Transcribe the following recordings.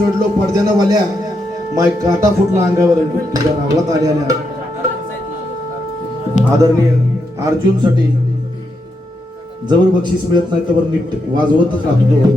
चढलो पडद्यानं वाल्या. माय काटा फुटला अंगावर. तुझ्या नावलात आल्या आदरणीय अर्जुनसाठी जवळ बक्षीस मिळत नाही तर नीट वाजवतच राहतो तो.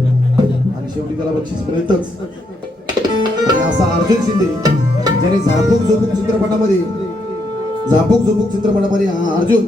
आणि शेवटी त्याला बक्षीस मिळतच. आणि असा अर्जुन शिंदे ज्याने झापूक झोपूक चित्रपटामध्ये झापूक झोपूक चित्रपटामध्ये हा अर्जुन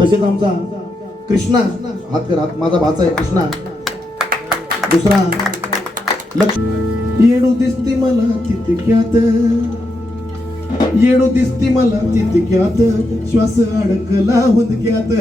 तसेच आमचा कृष्णा हात कर हात माझा भाचा आहे कृष्णा. दुसरा येणू येडू दिसती मला तितक्यात येडू दिसती मला तितक्यात श्वास अडकला हुंदक्यात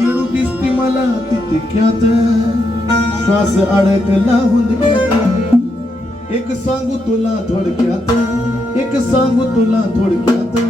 येडू दिसती मला तितक्यात श्वास अडकला हुंदक्यात एक सांगू तुला थोडक्यात. एक सांगू तुला थोडक्यात.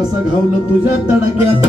कसं घावलं तुझ्या तडक्यात?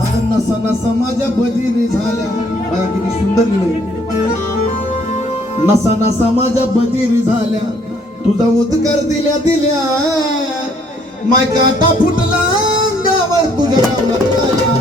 अगं नसा नसा माझ्या बजिरी झाल्या. बघा किती सुंदर लिहिलंय. नसा नसा माझ्या बजिरी झाल्या. तुझा उद्गार दिल्या दिल्या. माय काटा फुटला अंगावर तुझ्या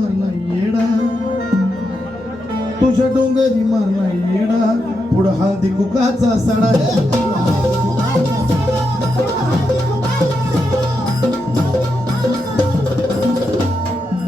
मारला येडा. तुझ्या डोंगरी मारला येडा. पुढं हळदी कुकाचा सडा.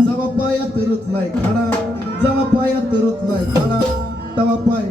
जवा पायात नाही खाडा. जवा पायात नाही खाडा. तवा पाय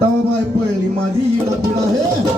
तवा पाय पळली माझी इडा पिडा हे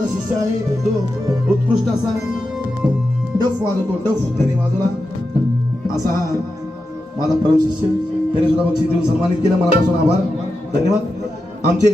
माझा शिष्य आहे तो उत्कृष्ट असा डफ वाजवतो डफ त्याने वाजवला असा हा माझा परम शिष्य. त्याने सुद्धा बक्षीस देऊन सन्मानित केलं. मनापासून आभार. धन्यवाद. आमचे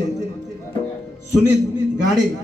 सुनील गाडे.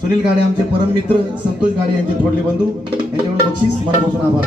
सुनील गाडे आमचे परम मित्र संतोष गाडे यांचे थोडले बंधू यांच्याकडून बक्षीस मनापासून आभार.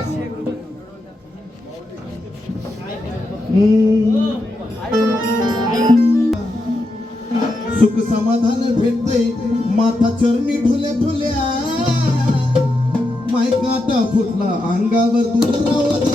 हम्म. सुख समाधान भेटते. माथा चरणी ठुल्या ठुल्या माय काटा फुटला अंगावर तुझं रावत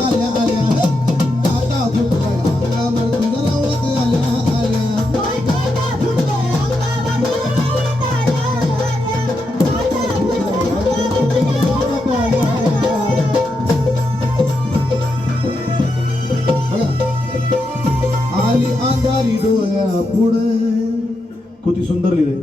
किती सुंदर लिहिले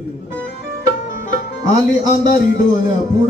आली अंधारी डोळ्या पुढ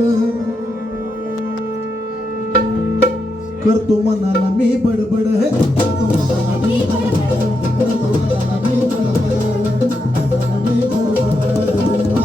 करतो मनाला मी बडबड हे. करतो मनाला मी बडबड.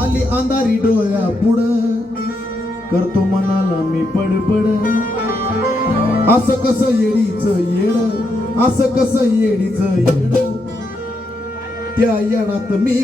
आली अंधारी डोळ्या पुढ करतो मनाला मी बडबड. असं कसं येडीच येड असं कसं येडीच येड. त्या येडात मी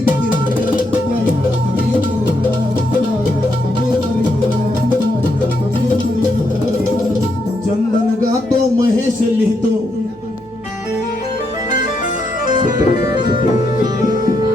चंदन गातो महेश लिहितो.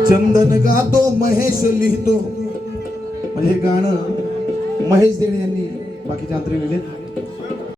चंदन गातो महेश लिहितो. म्हणजे हे गाणं महेश देणे यांनी बाकीच्या अंतरे लिहिले